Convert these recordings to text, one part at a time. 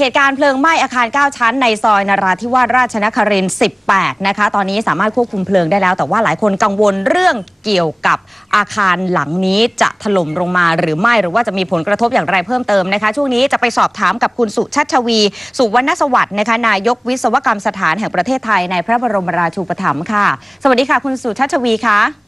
เหตุการณ์เพลิงไหม้อาคาร 9 ชั้นในซอยนราธิวาสราชนครินทร์18 นะคะ ตอนนี้สามารถควบคุมเพลิงได้แล้ว แต่ว่าหลายคนกังวลเรื่องเกี่ยวกับอาคารหลังนี้จะถล่มลงมาหรือไม่หรือว่าจะมีผลกระทบอย่างไรเพิ่มเติมนะคะ ช่วงนี้จะไปสอบถามกับคุณสุชัชวี สุวรรณสวัสดิ์นะคะนายกวิศวกรรมสถานแห่งประเทศไทยในพระบรมราชูปถัมภ์ค่ะ สวัสดีค่ะ คุณสุชัชวีค่ะ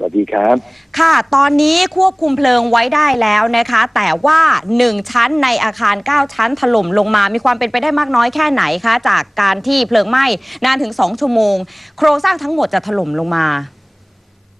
สวัสดีครับ ค่ะ ตอนนี้ควบคุมเพลิงไว้ได้แล้วนะคะ แต่ว่า 1 ชั้นในอาคาร 9 ชั้นถล่มลงมา มีความเป็นไปได้มากน้อยแค่ไหนคะ จากการที่เพลิงไหม้นานถึง 2 ชั่วโมง โครงสร้างทั้งหมดจะถล่มลงมา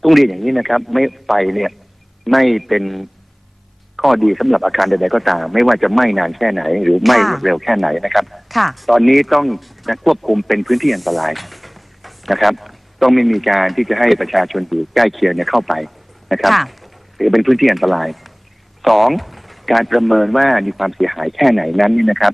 ต้องเรียนอย่างนี้นะครับ ไม่ไฟเนี่ยไม่เป็นข้อดีสำหรับอาคารใดๆก็ตาม ไม่ว่าจะไหม้นานแค่ไหน หรือไหม้ค่ะเร็วแค่ไหนนะครับ ค่ะ ตอนนี้ต้องนะควบคุมเป็นพื้นที่อันตรายนะครับ ต้องไม่มีการที่จะให้ประชาชนอยู่ใกล้เคียงเนี่ยเข้าไปนะครับค่ะ หรือเป็นพื้นที่อันตรายสองการประเมินว่ามีความเสียหายแค่ไหนนั้นเนี่ยนะครับ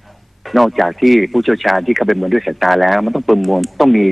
นอกจากที่ผู้เชี่ยวชาญที่เข้าไปประเมินด้วยสายตาแล้ว มันต้องประมวลต้องมี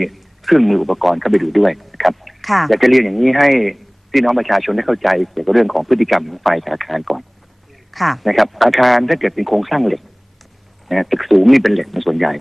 เครื่องมืออุปกรณ์เข้าไปดูด้วยนะครับ ค่ะ อยากจะเรียนอย่างนี้ให้พี่น้องประชาชนได้เข้าใจเกี่ยวกับเรื่องของพฤติกรรมของไฟจากอาคารก่อนค่ะ นะครับ อาคารถ้าเกิดเป็นโครงสร้างเหล็กนะฮะตึกสูงนี่เป็นเหล็กเป็นส่วนใหญ่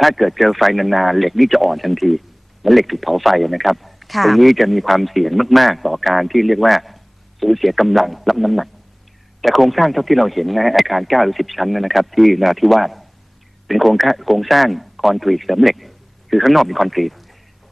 ถ้าเกิดเจอไฟนานๆเหล็กนี่จะอ่อนทันทีเห มือนเหล็กถูกเผาไฟนะครับค่ะตรงนี้จะมีความเสี่ยงมากๆต่อการที่เรียกว่าสูญเสียกำลังรับน้ำหนัก แต่โครงสร้างเท่าที่เราเห็นนะฮะอาคารเก้าหรือสิบชั้นนะครับ ที่นราธิวาสเป็นโครงค่าโครงสร้างคอนกรีตเสริมเหล็ก คือข้างนอกเป็นคอนกรีต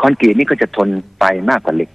คอนกรีตนี่ก็จะทนไฟมากกว่าเหล็ก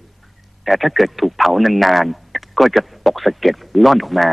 แต่ถ้าเกิดถูกเผานานๆก็จะตกสะเก็ดล่อนออกมา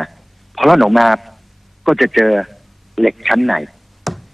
พอล่อนออกมาก็จะเจอเหล็กชั้นใน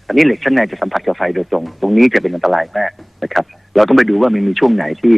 อันนี้เหล็กชั้นในจะสัมผัสกับไฟโดยตรง ตรงนี้จะเป็นอันตรายมากนะครับ เราต้องไปดูว่ามันมีช่วงไหนที่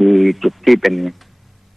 มีจุดที่เป็น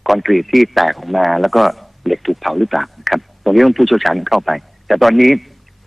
คอนกรีตที่แตกออกมา แล้วก็เหล็กถูกเผาหรือเปล่านะครับ ตรงนี้ต้องผู้เชี่ยวชาญเข้าไป แต่ตอนนี้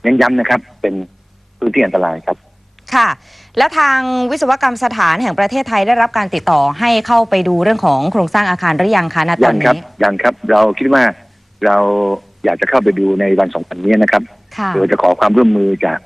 เน้นย้ำนะครับ เป็นพื้นที่อันตรายครับค่ะ แล้วทางวิศวกรรมสถานแห่งประเทศไทยได้รับการติดต่อให้เข้าไปดูเรื่องของโครงสร้างอาคารหรือยังคะณตยัอนงครับนี้ยังครับ เราคิดว่าเราอยากจะเข้าไปดูในวันสองวันนี้นะครับค่ะโดยจะขอความร่วมมือจาก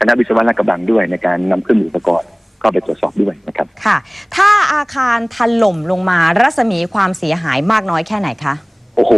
คณะวิศวะราชกระบังด้วยในการนำเครื่องมืออุปกรณ์ เข้าไปตรวจสอบด้วยนะครับ ค่ะ ถ้าอาคารถล่มลงมารัศมีความเสียหายมากน้อยแค่ไหนคะ โอ้โห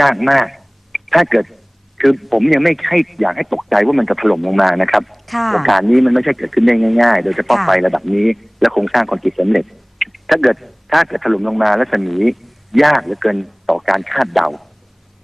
ยากมาก ถ้าเกิดคือผมยังไม่ให้อยากให้ตกใจว่ามันจะถล่มลงมานะครับค่ะ โอกาสนี้มันไม่ใช่เกิดขึ้นได้ง่ายๆ โดยเฉพาะค่ะ ไฟระดับนี้ และโครงสร้างคอนกรีตสำเร็จ ถ้าเกิดถ้าเกิดถล่มลงมารัศมียากเหลือเกินต่อการคาดเดา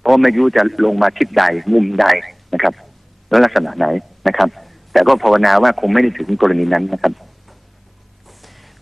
เพราะไม่รู้จะลงมาทิศใดมุมใดนะครับ แล้วลักษณะไหนนะครับ แต่ก็ภาวนาว่าคงไม่ได้ถึงกรณีนั้นนะครับ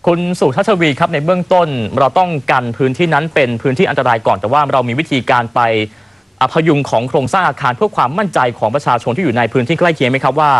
คุณสุทัศวีครับในเบื้องต้น เราต้องกันพื้นที่นั้นเป็นพื้นที่อันตรายก่อนแต่ว่าเรามีวิธีการไปอะพยุงของโครงสร้างอาคารเพื่อความมั่นใจของประชาชนที่อยู่ในพื้นที่ใกล้เคียงไหมครับว่า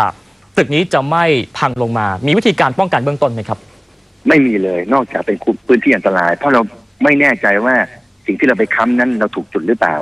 ตึกนี้จะไม่พังลงมา มีวิธีการป้องกันเบื้องต้นไหมครับ ไม่มีเลยนอกจากเป็นพื้นที่อันตราย เพราะเราไม่แน่ใจว่าสิ่งที่เราไปค้ำนั้นเราถูกจุดหรือเปล่า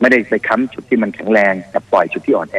ไม่ได้ไปค้ำจุดที่มันแข็งแรงแต่ปล่อยจุดที่อ่อนแอ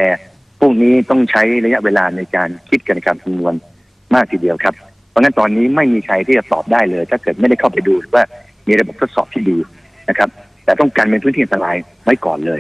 พวกนี้ต้องใช้ระยะเวลาในการคิดกันในการคำนวณมากทีเดียวครับ เพราะงั้นตอนนี้ไม่มีใครที่จะตอบได้เลย ถ้าเกิดไม่ได้เข้าไปดูหรือว่ามีระบบทดสอบที่ดีนะครับ แต่ต้องการเป็นพื้นที่อันตรายไว้ก่อนเลย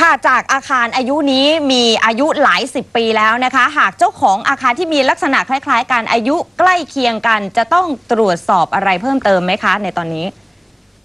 ค่ะจากอาคารอายุนี้มีอายุหลายสิบปีแล้วนะคะ หากเจ้าของอาคารที่มีลักษณะคล้าย ๆ กันอายุใกล้เคียงกัน จะต้องตรวจสอบอะไรเพิ่มเติมไหมคะ ในตอนนี้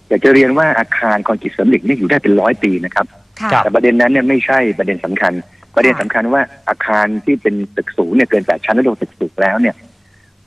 อยากจะเรียนว่าอาคารคอนกรีตเสริมเหล็กนี่อยู่ได้เป็นร้อยปีนะครับค่ะครับ แต่ประเด็นนั้นเนี่ยไม่ใช่ประเด็นสำคัญ ประเด็นสำคัญว่าอาคารที่เป็นตึกสูงเนี่ยเกินแปดชั้นแล้วโดนตึกสูงแล้วเนี่ย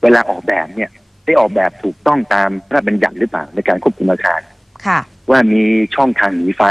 เวลาออกแบบเนี่ยได้ออกแบบถูกต้องตามพระราชบัญญัติหรือเปล่าในการควบคุมอาคารค่ะว่ามีช่องทางหนีไฟ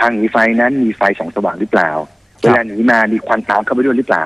ทางหนีไฟนั้นมีไฟส่องสว่างหรือเปล่า เวลาหนีมามีควันตามเข้าไปด้วยหรือเปล่า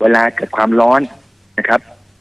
เวลาเกิดความร้อนนะครับ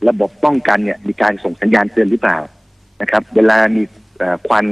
ระบบป้องกันเนี่ยมีการส่งสัญญาณเตือนหรือเปล่านะครับ เวลามีเอ่อควัน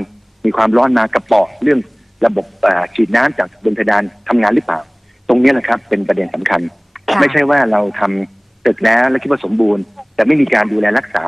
มีความร้อนมากระเปาะเรื่อง ระบบเอ่อฉีดน้ำจากบนเพดานทำงานหรือเปล่า ตรงนี้แหละครับ เป็นประเด็นสำคัญค่ะไม่ใช่ว่าเราทำตึกแล้วแล้วคิดว่าสมบูรณ์ แต่ไม่มีการดูแลรักษา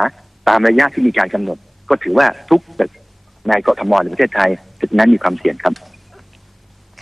ตามระยะที่มีการกำหนด ก็ถือว่าทุกตึกในกทมหรือประเทศไทยตึกนั้นมีความเสี่ยงครับ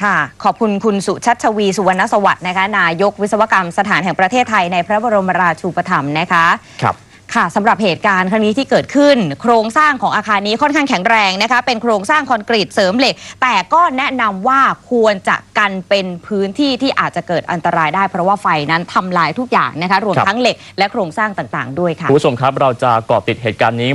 ค่ะ ขอบคุณคุณสุชัชวี สุวรรณสวัสดิ์นะคะ นายกวิศวกรรมสถานแห่งประเทศไทยในพระบรมราชูปถัมภ์นะคะ ครับ ค่ะสำหรับเหตุการณ์ครั้งนี้ที่เกิดขึ้น โครงสร้างของอาคารนี้ค่อนข้างแข็งแรงนะคะเป็นโครงสร้างคอนกรีตเสริมเหล็ก แต่ก็แนะนำว่าควรจะกันเป็นพื้นที่ที่อาจจะเกิดอันตรายได้ เพราะว่าไฟนั้นทำลายทุกอย่างนะคะรวมครับ ทั้งเหล็กและโครงสร้างต่างๆ ด้วยค่ะ คุณผู้ชมครับเราจะเกาะติดเหตุการณ์นี้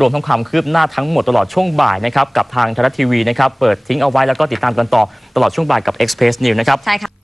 รวมทั้งความคืบหน้าทั้งหมดตลอดช่วงบ่ายนะครับกับทางไทยรัฐทีวีนะครับเปิดทิ้งเอาไว้แล้วก็ติดตามกันต่อตลอดช่วงบ่ายกับ Express News นะครับ ใช่ค่ะ